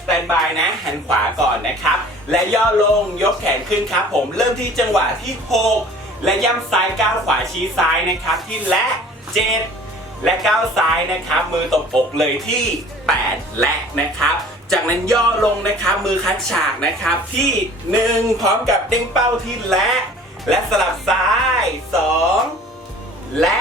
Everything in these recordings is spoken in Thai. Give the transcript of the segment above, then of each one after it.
สแตนบายนะ หันขวาก่อนนะครับ และย่อลงยกแขนขึ้นครับ ผมเริ่มที่จังหวะที่ 6 และย่ำซ้ายก้าวขวาชี้ซ้ายนะครับที่และ 7 และก้าวซ้ายนะครับ มือตบอกเลยที่ 8 และนะครับ จากนั้นย่อลงนะครับมือคัดฉากนะครับที่ 1 พร้อมกับเด้งเป้าที่และ และสลับซ้าย 2 และ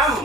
3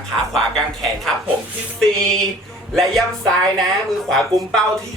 างขาขวากางแขนครับผมที่ 4 และย่ำซ้ายนะ มือขวากุมเป้าที่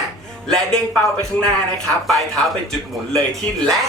5 และเด้งเป้าไปข้างหน้านะครับปลายเท้าเป็นจุดหมุนเลยที่และ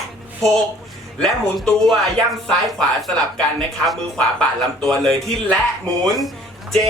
6และหมุนตัวย่ำซ้ายขวาสลับกันนะครับ มือขวาปาดลำตัวเลยที่และหมุน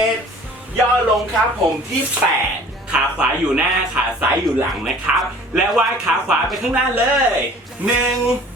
7 ย่อลงครับผมที่ 8ขาขวาอยู่หน้าขาซ้ายอยู่หลังนะครับ และวายขาขวาไปข้างหน้าเลย 1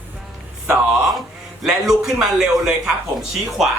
2 และลุกขึ้นมาเร็วเลยครับ ผมชี้ขวา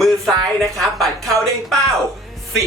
มือซ้ายนะครับปัดเข้าเด้งเป้า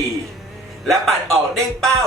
4 และปัดออกเด้งเป้า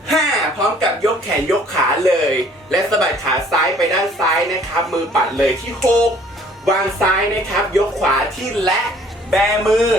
5 พร้อมกับยกแขนยกขาเลย และสะบัดขาซ้ายไปด้านซ้ายนะครับ มือปัดเลยที่ 6 วางซ้ายนะครับ ยกขวาที่และแบมือ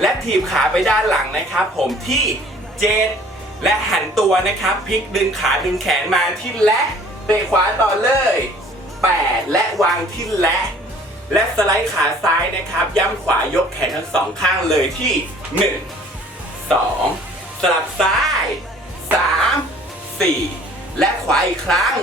และถีบขาไปด้านหลังนะครับ ผมที่ 7 และหันตัวนะครับพลิกดึงขาดึงแขนมาที่และเตะขวาต่อเลย 8 และวางที่และ และสไลด์ขาซ้ายนะครับย้ำขวายกแขนทั้งสองข้างเลยที่ 1 2 สลับซ้าย 3 4 และขวาอีกครั้ง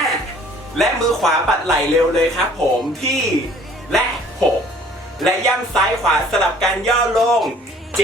5 และมือขวาปัดไหลเร็วเลยครับผมที่และ 6 และย่ำซ้ายขวาสลับกันย่อลง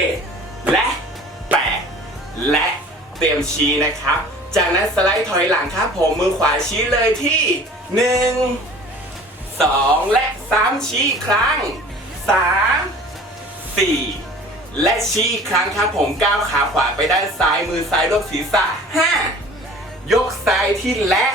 7 และ 8 และเตรียมชี้นะครับ จากนั้นสไลด์ถอยหลังครับผมมือขวาชี้เลยที่ 1 2และ3ชี้อีกครั้ง3 4และชี้อีกครั้งครับผมก้าวขาขวาไปด้านซ้ายมือซ้ายลบศีรษะ5ยกซ้ายที่และ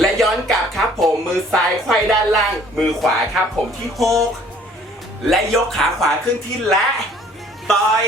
และย้อนกลับครับผมมือซ้ายไขว้ด้านล่าง มือขวาครับผมที่6และยกขาขวาขึ้นที่และต่อย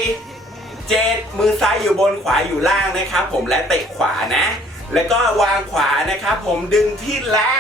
เจ็ดมือซ้ายอยู่บนขวาอยู่ล่างนะครับผมและเตะขวานะ แล้วก็วางขวานะครับผมดึงที่และ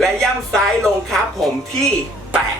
และย่ำซ้ายลงครับผมที่แปะ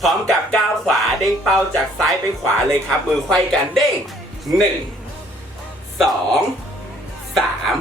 พร้อมกับก้าวขวาเด้งเป้าจากซ้ายไปขวาเลยครับ มือไขว้กันเด้งหนึ่งสองสาม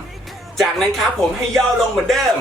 จากนั้นครับผมให้ย่อลงเหมือนเดิม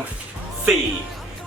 สี่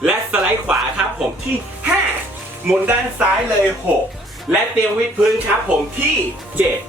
และสไลด์ขวาครับผมที่ห้าหมุนด้านซ้ายเลยหกและเตรียมวิดพื้นครับผมที่เจ็ด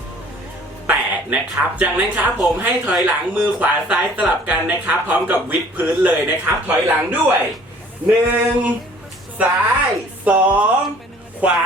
8นะครับ จากนั้นครับผมให้ถอยหลังมือขวาซ้ายสลับกันนะครับ พร้อมกับวิดพื้นเลยนะครับ ถอยหลังด้วย 1ซ้าย2ขวา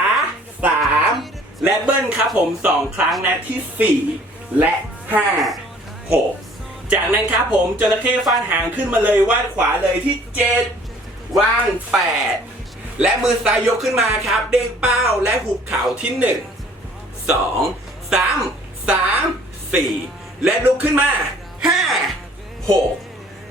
3และเบิ้ลครับผม2ครั้งนะที่4และ5 6จากนั้นครับผมจระเข้ฟาดหางขึ้นมาเลยวาดขวาเลยที่7วาง8และมือซ้ายยกขึ้นมาครับ เด้งเป้าและหุบเข่าที่1สองสามสามสี่และลุกขึ้นมาห้าหก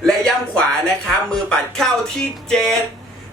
และย่ำขวานะครับมือปัดเข้าที่เจ็ด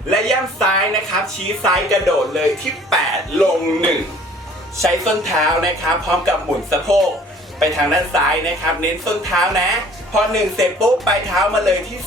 และย่ำซ้ายนะครับชี้ซ้ายกระโดดเลยที่ 8 ลง 1 ใช้ส้นเท้านะครับพร้อมกับหมุนสะโพกไปทางด้านซ้ายนะครับ เน้นส้นเท้านะ พอ 1 เสร็จปุ๊บไปเท้ามาเลยที่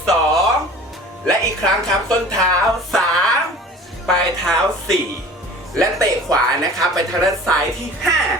2 และอีกครั้งครับส้นเท้า 3 ปลายเท้า 4 และเตะขวานะครับ ไปทางด้านซ้ายที่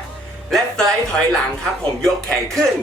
5 และสไลด์ถอยหลังครับ ผมยกแขนขึ้น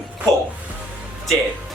6 7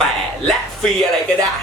8และฟรีอะไรก็ได้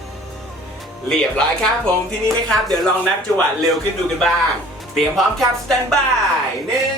1เรียบร้อยครับผมที่นี้นะครับ เดี๋ยวลองนับจังหวะเร็วขึ้นดูกันบ้าง เตรียมพร้อมครับสแตนบายหนึ่ง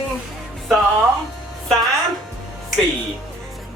สองสามสี่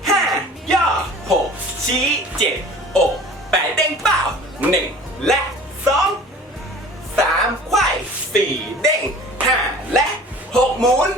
ห้าย่อหกชี้เจ็ดอกแปดเด้งเป้าหนึ่งและสองสามไขว้สี่เด้งห้าและหกหมุน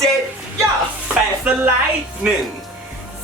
เจ็ดย่อแปดสไลด์หนึ่ง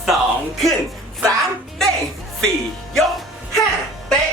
สองขึ้น สามเด้งสี่ยกห้าเตะ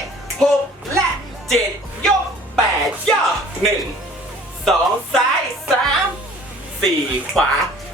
หกและเจ็ดยกแปดย่อหนึ่งสองซ้ายสามสี่ขวา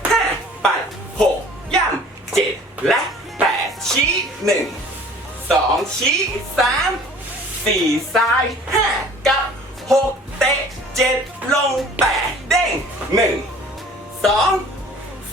ห้าปัดหกย่ำเจ็ดและแปดชี้หนึ่งสองชี้สามสี่ซ้ายห้ากับหกเตะเจ็ดลงแปดเด้งหนึ่งสอง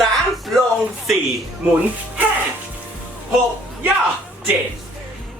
สามลงสี่หมุนห้า หกย่อเจ็ด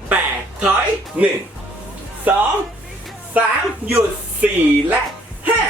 แปดถอยหนึ่งสองสามหยุดสี่และห้า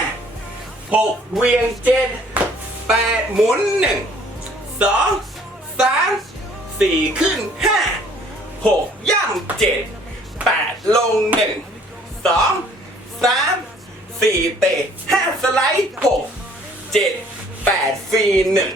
หกเวียงเจ็ดแปดหมุนหนึ่งสองสามสี่ขึ้นห้าหกย่ำเจ็ดแปดลงหนึ่งสองสามสี่เตะห้าสไลด์หกเจ็ดแปดฟรีหนึ่ง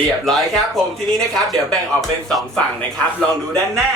เรียบร้อยครับ ผมที่นี้นะครับ เดี๋ยวแบ่งออกเป็น 2 ฝั่งนะครับ ลองดูด้านหน้า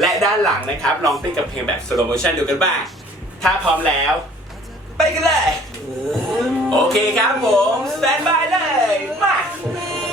และด้านหลังนะครับ ลองเต้นกับเพลงแบบสโลโมชันดูกันบ้าง ถ้าพร้อมแล้ว ไปกันเลย โอเคครับผมสแตนบายเลย มา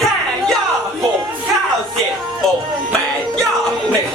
ห้าย่อหกเก้าเจ็ดหกแปดย่อหนึ่ง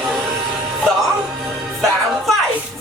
สองสามไฟ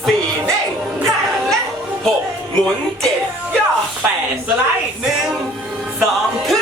สี่เด้งห้าและหกหมุนเจ็ดย่อแปดสไลด์หนึ่งสองขึ้น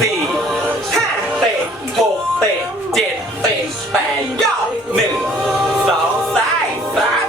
สี่ห้าเตะหกเตะเจ็ดเตะแปดย่อหนึ่งสองซ้ายสาม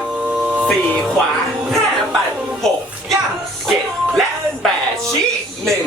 สี่ขวาห้าปัดหกย่ำเจ็ดและแปดชี้หนึ่ง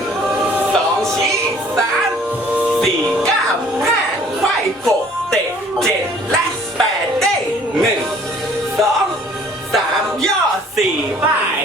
สองชี้สามสี่เก้าห้าไขว้หกเตะเจ็ดและแปดเด้งหนึ่งสองสามย่อสี่ป้าย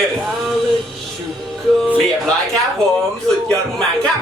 หนึ่งเรียบร้อยครับผมสุดยอดมากครับ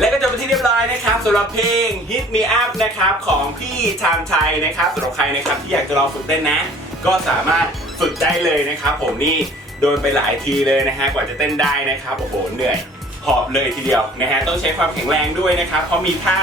และก็จบไปที่เรียบร้อยนะครับสำหรับเพลง Hit Me Up นะครับของพี่ไทม์ไทยนะครับสำหรับใครนะครับที่อยากจะลองฝึกเต้นนะ ก็สามารถฝึกได้เลยนะครับ ผมนี่โดนไปหลายทีเลยนะฮะกว่าจะเต้นได้นะครับโอ้โหเหนื่อยหอบเลยทีเดียวนะฮะต้องใช้ความแข็งแรงด้วยนะครับเพราะมีท่า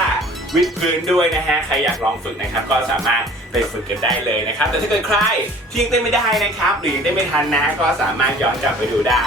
วิดพื้นด้วยนะฮะใครอยากลองฝึกนะครับ ก็สามารถ ไปฝึกกันได้เลยนะครับ แต่ถ้าเกิดใครที่ยังเต้นไม่ได้นะครับ หรือยังเต้นไม่ทันนะก็สามารถย้อนกลับไปดูได้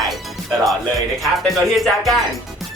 ตลอดเลยนะครับแต่ก่อนที่จะจากกัน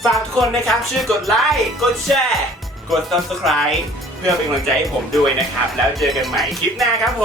ฝากทุกคนนะครับช่วยกดไลค์กดแชร์กด subscribe เพื่อเป็นกำลังใจให้ผมด้วยนะครับ แล้วเจอกันใหม่คลิปหน้าครับผ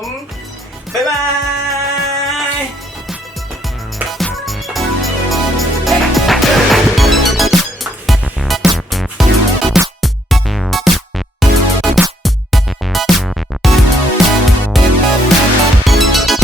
ม บ๊ายบาย